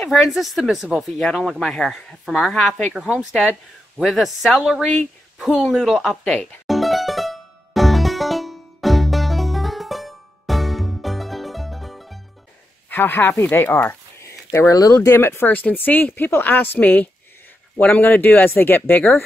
Hey friends, this is the Miss Wolfie. Yeah, don't look at my hair. From our half acre homestead with a celery pool noodle update. How happy they are. They were a little dim at first. And see, people ask me what I'm going to do as they get bigger.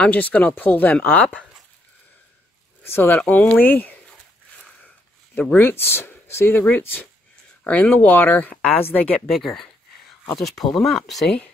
I'm just going to pull them up so that only the roots, see the roots, are in the water as they get bigger. I'll just pull them up, see?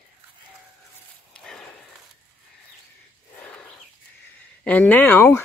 And now,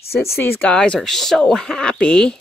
since these guys are so happy,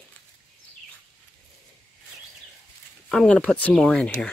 I'm going to put some more in here.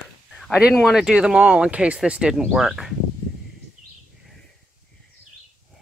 I didn't want to do them all in case this didn't work.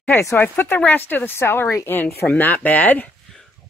Okay, so I put the rest of the celery in from that bed.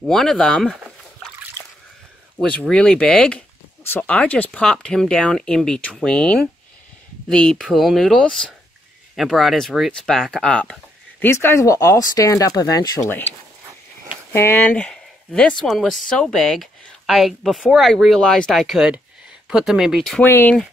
One of them was really big, so I just popped him down in between the pool noodles and brought his roots back up. These guys will all stand up eventually. And this one was so big, I before I realized I could put them in between,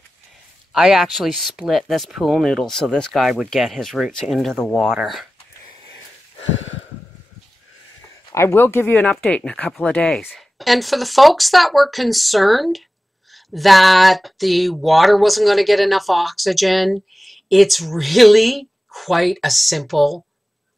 I actually split this pool noodle so this guy would get his roots into the water. I will give you an update in a couple of days. And for the folks that were concerned that the water wasn't going to get enough oxygen, it's really quite a simple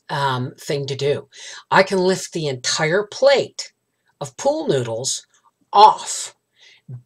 um, thing to do. I can lift the entire plate of pool noodles off,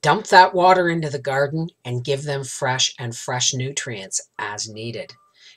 dump that water into the garden, and give them fresh and fresh nutrients as needed.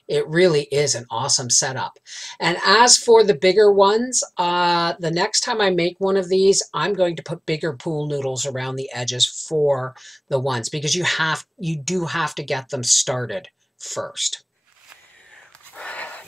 It really is an awesome setup. And as for the bigger ones, uh, the next time I make one of these, I'm going to put bigger pool noodles around the edges for the ones because you have you do have to get them started first.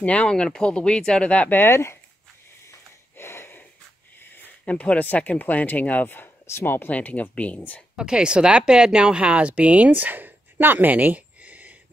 Now I'm going to pull the weeds out of that bed and put a second planting of small planting of beans. Okay, so that bed now has beans. Not many,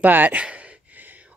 but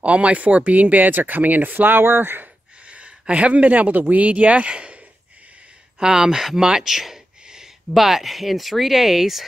all my four bean beds are coming into flower. I haven't been able to weed yet um, much, but in three days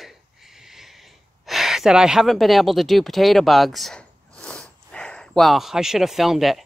that I haven't been able to do potato bugs, well, I should have filmed it,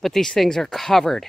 but these things are covered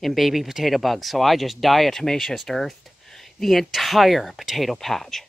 in baby potato bugs. So I just diatomaceous earth the entire potato patch.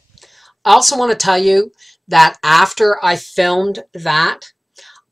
I also want to tell you that after I filmed that,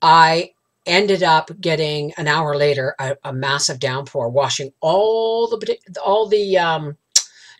I ended up getting an hour later a, a massive downpour, washing all the all the um,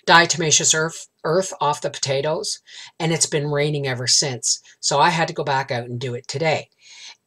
diatomaceous earth earth off the potatoes, and it's been raining ever since. So I had to go back out and do it today,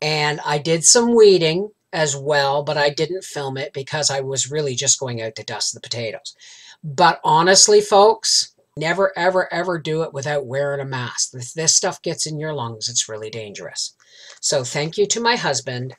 and I did some weeding as well, but I didn't film it because I was really just going out to dust the potatoes. But honestly, folks, never, ever, ever do it without wearing a mask. If this stuff gets in your lungs, it's really dangerous. So thank you to my husband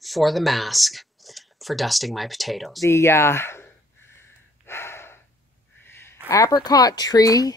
for the mask for dusting my potatoes. The uh, apricot tree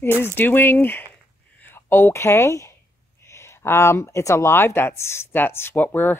is doing okay. Um, it's alive. That's that's what we're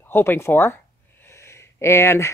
hoping for. And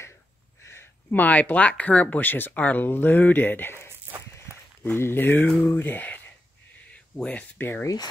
my black currant bushes are loaded, loaded with berries.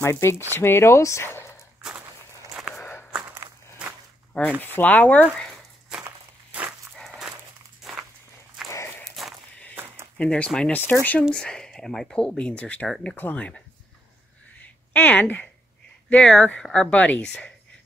My big tomatoes are in flower. And there's my nasturtiums, and my pole beans are starting to climb. And there are buddies.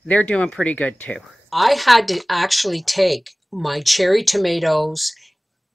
They're doing pretty good too. I had to actually take my cherry tomatoes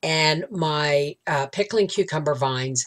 and my uh, pickling cucumber vines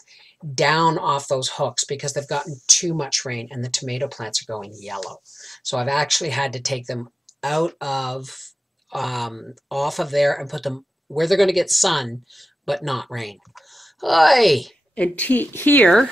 down off those hooks because they've gotten too much rain and the tomato plants are going yellow. So I've actually had to take them out of um, off of there and put them where they're going to get sun but not rain. Hi. And here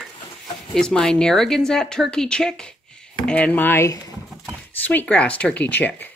is my Narragansett turkey chick and my sweetgrass turkey chick.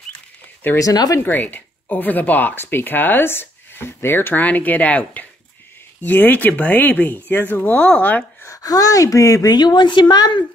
There is an oven grate over the box because they're trying to get out. Yeah, it's a baby. There's a lot. Hi, baby. You want some mom?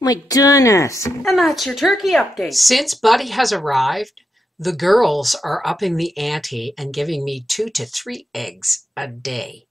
My goodness. And that's your turkey update. Since Buddy has arrived, the girls are upping the ante and giving me two to three eggs a day.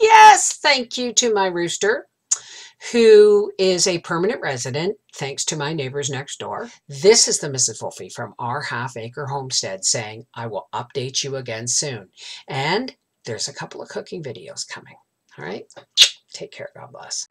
Yes, thank you to my rooster who is a permanent resident, thanks to my neighbors next door. This is the Mrs. Wolfie from our half acre homestead saying, I will update you again soon. And there's a couple of cooking videos coming. All right. Take care. God bless.